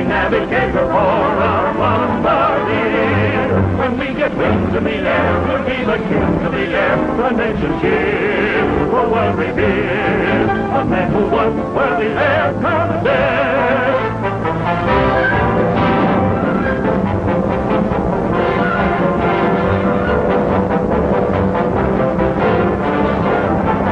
a navigator for our bombardier. When we get wings in the air, we'll be the kings of the air, the nation's here, for world revered, a man who once were the air cadet.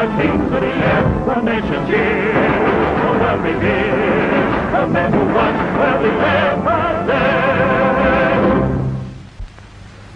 The kings of the air, the nation's here. So well revered, the men who once were the air.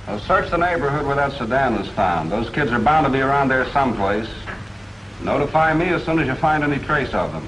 Now search the neighborhood where that sedan was found. Those kids are bound to be around there someplace. Notify me as soon as you find any trace of them.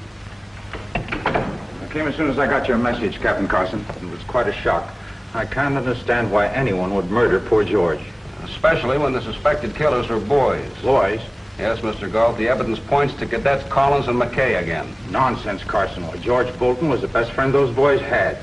I came as soon as I got your message, Captain Carson. It was quite a shock. I can't understand why anyone would murder poor George. Especially when the suspected killers were boys. Boys? Yes, Mr. Galt, the evidence points to Cadets Collins and McKay again. Nonsense, Carson. George Bolton was the best friend those boys had.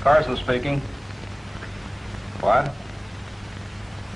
Carson speaking. What?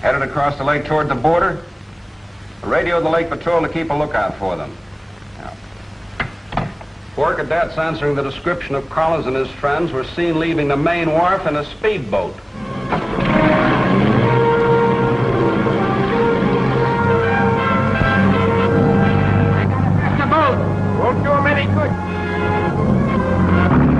Headed across the lake toward the border? Radio the lake patrol to keep a lookout for them. Four cadets answering the description of Collins and his friends were seen leaving the main wharf in a speedboat.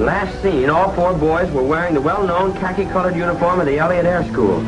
The last seen, all four boys were wearing the well-known khaki-colored uniform of the Elliott Air School.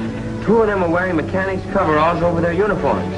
Two of them were wearing mechanics' coveralls over their uniforms.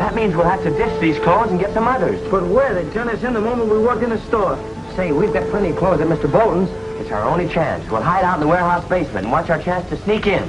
That means we'll have to ditch these clothes and get some others. But where? They turn us in the moment we walk in the store. Say, we've got plenty of clothes at Mr. Bolton's. It's our only chance. We'll hide out in the warehouse basement and watch our chance to sneak in.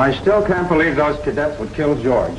I still can't believe those cadets would kill George.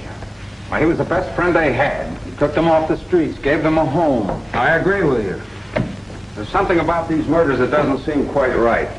Why, he was the best friend they had. He took them off the streets, gave them a home. I agree with you. There's something about these murders that doesn't seem quite right.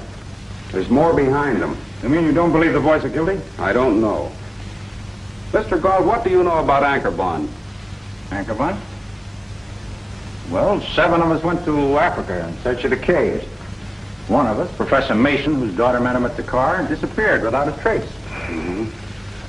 There's more behind them. You mean you don't believe the boys are guilty? I don't know. Mr. Galt, what do you know about Anchorbond? Anchorbond? Well, seven of us went to Africa in search of the caves. One of us, Professor Mason, whose daughter met him at the car, disappeared without a trace.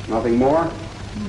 Nothing more?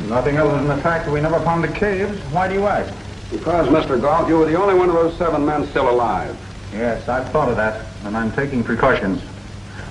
Nothing other than the fact that we never found the caves. Why do you ask? Because, Mr. Galt, you were the only one of those seven men still alive. Yes, I've thought of that, and I'm taking precautions.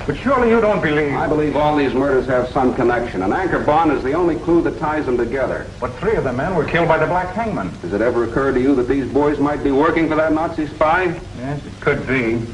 But surely you don't believe... I believe all these murders have some connection, and Anchorbond is the only clue that ties them together. But three of the men were killed by the Black Hangman. Has it ever occurred to you that these boys might be working for that Nazi spy? Yes, it could be.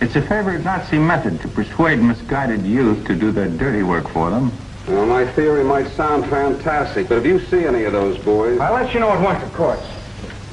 It's a favorite Nazi method to persuade misguided youth to do their dirty work for them. Well, my theory might sound fantastic, but if you see any of those boys, I'll let you know at once, of course.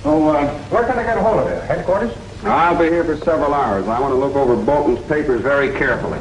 Oh, uh, where can I get a hold of you? Headquarters? I'll be here for several hours. I want to look over Bolton's papers very carefully.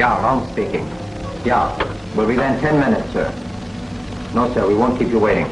Yeah, Ron speaking. Yeah. We'll be there in ten minutes, sir. No, sir, we won't keep you waiting.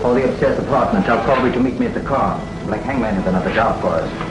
Call the upstairs apartment. Tell Colby to meet me at the car. Black Hangman has another job for us.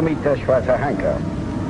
To meet the Schwarzer Henker?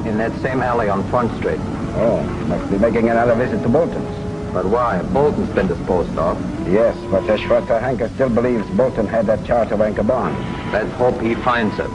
In that same alley on Front Street. Oh, must be making another visit to Bolton's. But why? Bolton's been disposed of. Yes, but the Schwarzer Henker still believes Bolton had that charter of anchor bond. Let's hope he finds it.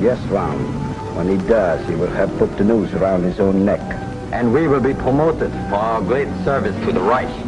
Yes, Ron. When he does, he will have put the noose around his own neck. And we will be promoted for our great service to the Reich.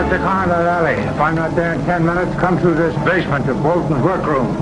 Park the car in that alley. If I'm not there in ten minutes, come through this basement to Bolton's workroom.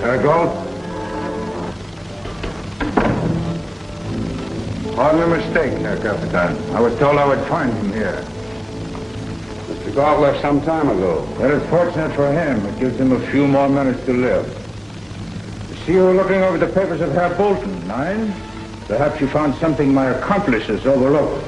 There go. Hardly a mistake, Herr Capitan. I was told I would find him here. Mr. Galt left some time ago. That is fortunate for him. It gives him a few more minutes to live. You see, you were looking over the papers of Herr Bolton, nein? Perhaps you found something my accomplices overlooked.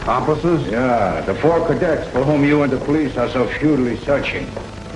Accomplices? Yeah, the four cadets for whom you and the police are so futilely searching.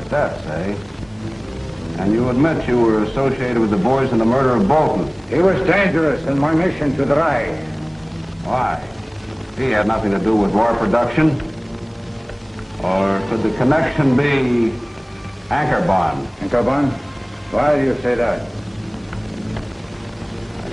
Cadets, eh? And you admit you were associated with the boys in the murder of Bolton. He was dangerous in my mission to the Reich. Why? He had nothing to do with war production. Or could the connection be anchor bond? And Caban, why do you say that?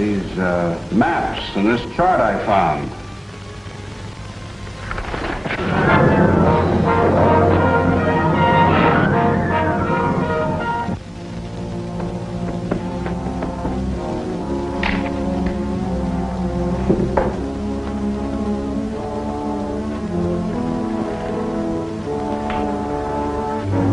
These uh, maps and this chart I found.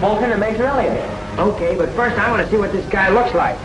Mr. Bolton and Major Elliott. Okay, but first I want to see what this guy looks like.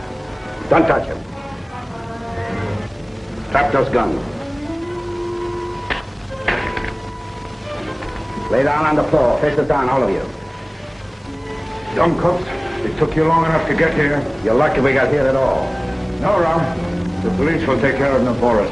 Don't touch him. Strap those guns. Lay down on the floor. Faces down, all of you. Young cooks, It took you long enough to get here. You're lucky we got here at all. No, Rum. The police will take care of them for us.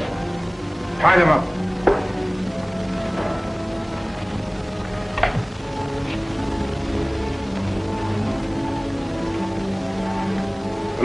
Tie them up.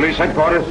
Police headquarters.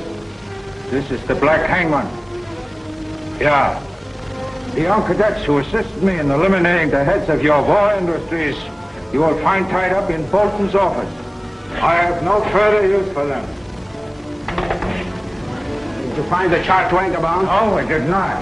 This is the Black Hangman. Yeah. The young cadets who assisted me in eliminating the heads of your war industries, you will find tied up in Bolton's office. I have no further use for them. Did you find the chart, Wankerbaum? No, I did not.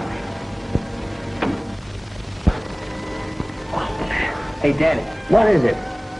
Hey, Danny, what is it?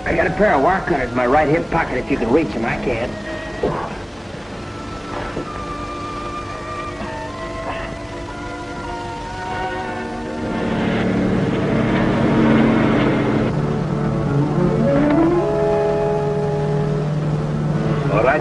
I got a pair of wire cutters in my right hip pocket if you can reach them. I can't.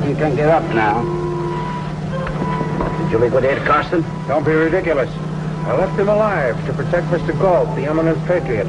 You can get up now. Did you liquidate Carson? Don't be ridiculous. I left him alive to protect Mr. Galt, the eminent patriot.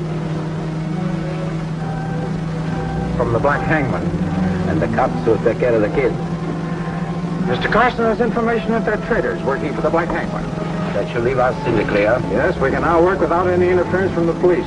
From the Black Hangman. And the cops will take care of the kids. Mr. Carson has information that they're traitors working for the Black Hangman. That should leave us in the clear. Yes, we can now work without any interference from the police,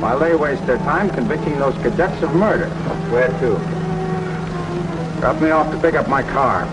while they waste their time convicting those cadets of murder. Where to? Drop me off to pick up my car.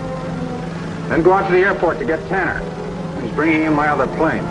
Then go out to the airport to get Tanner. He's bringing in my other plane.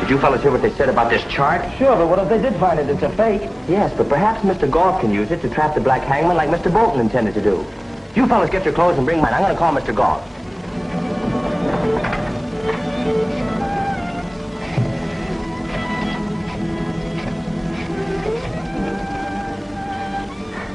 Did you fellas hear what they said about this chart? Sure, but what if they did find it? It's a fake. Yes, but perhaps Mr. Galt can use it to trap the Black Hangman like Mr. Bolton intended to do. You fellas get your clothes and bring mine. I'm going to call Mr. Galt.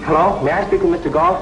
Hello? May I speak with Mr. Galt?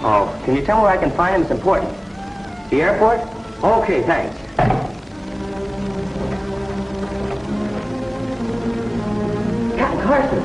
Oh, can you tell me where I can find him? It's important. The airport? Okay, thanks. Captain Carson!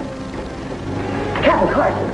Captain Carson!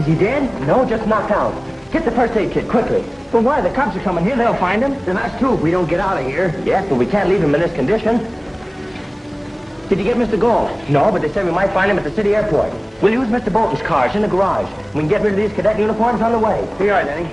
Is he dead? No, just knocked out. Get the first aid kit, quickly. But why? The cops are coming here. They'll find him. Then that's true if we don't get out of here. Yes, but we can't leave him in this condition. Did you get Mr. Galt? No, but they said we might find him at the city airport. We'll use Mr. Bolton's cars in the garage. We can get rid of these cadet uniforms on the way. Here you are, Danny.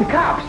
The cops.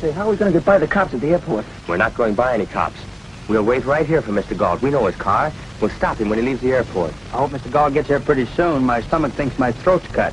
Say, how are we going to get by the cops at the airport? We're not going by any cops. We'll wait right here for Mr. Galt. We know his car. We'll stop him when he leaves the airport. I hope Mr. Galt gets here pretty soon. My stomach thinks my throat's cut.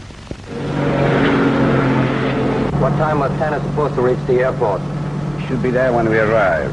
What time was Tanner supposed to reach the airport? He Should be there when we arrive.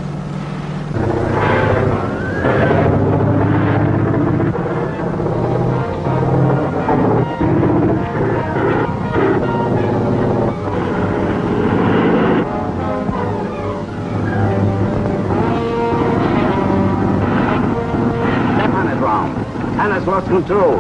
Control.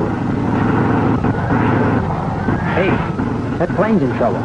Hey, that plane's in trouble.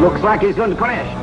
Looks like he's going to crash.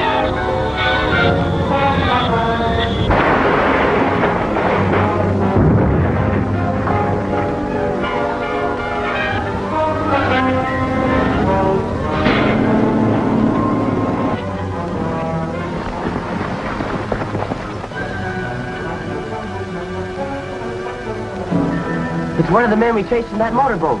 One of the men we chased in that motorboat.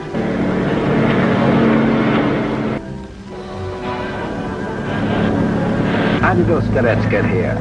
How did those cadets get here?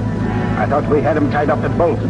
I thought we had them tied up at Bolton.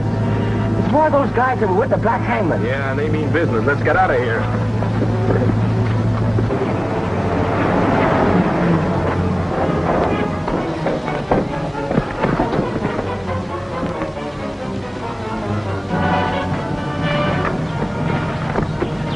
It's more of those guys that were with the Black Hangman. Yeah, and they mean business. Let's get out of here.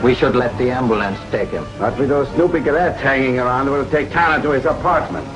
We should let the ambulance take him. Not with those snoopy cadets hanging around. We'll take Tanner to his apartment.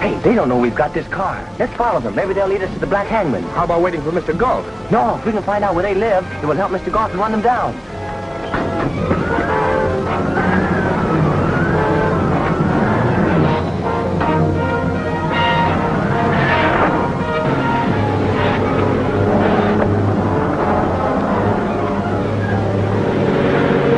Hey, they don't know we've got this car. Let's follow them. Maybe they'll lead us to the Black Hangman. How about waiting for Mr. Galt? No, if we can find out where they live, it will help Mr. Goff run them down.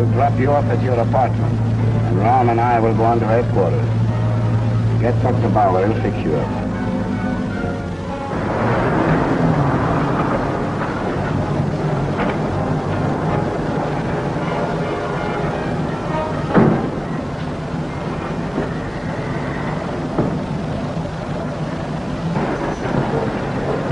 We'll drop you off at your apartment. And Ram and I will go on to headquarters. Get Dr. Bauer. He'll fix you up.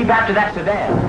Keep after that sedan.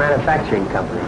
Manufacturing Company.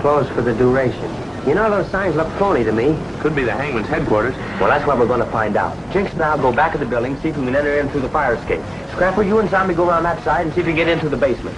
Closed for the duration. You know, those signs look phony to me. Could be the hangman's headquarters. Well, that's what we're going to find out. Jinx and I'll go back of the building, see if we can enter in through the fire escape. Scrapper, you and Zombie go around that side and see if you can get into the basement.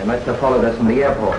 They must have followed us from the airport.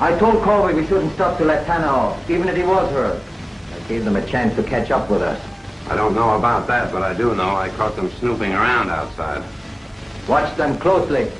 I told Colby we shouldn't stop to let Tanner off, even if he was hurt. I gave them a chance to catch up with us. I don't know about that, but I do know I caught them snooping around outside. Watch them closely.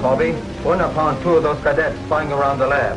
Colby, one upon two of those cadets spying around the lab.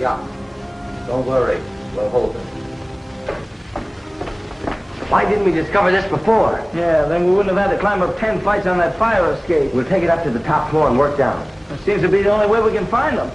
Yeah. Don't worry. We'll hold them. Why didn't we discover this before? Yeah, then we wouldn't have had to climb up ten flights on that fire escape. We'll take it up to the top floor and work down. It seems to be the only way we can find them.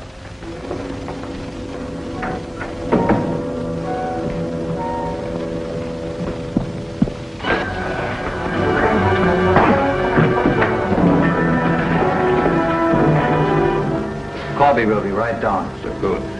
Colby will be right down. So good.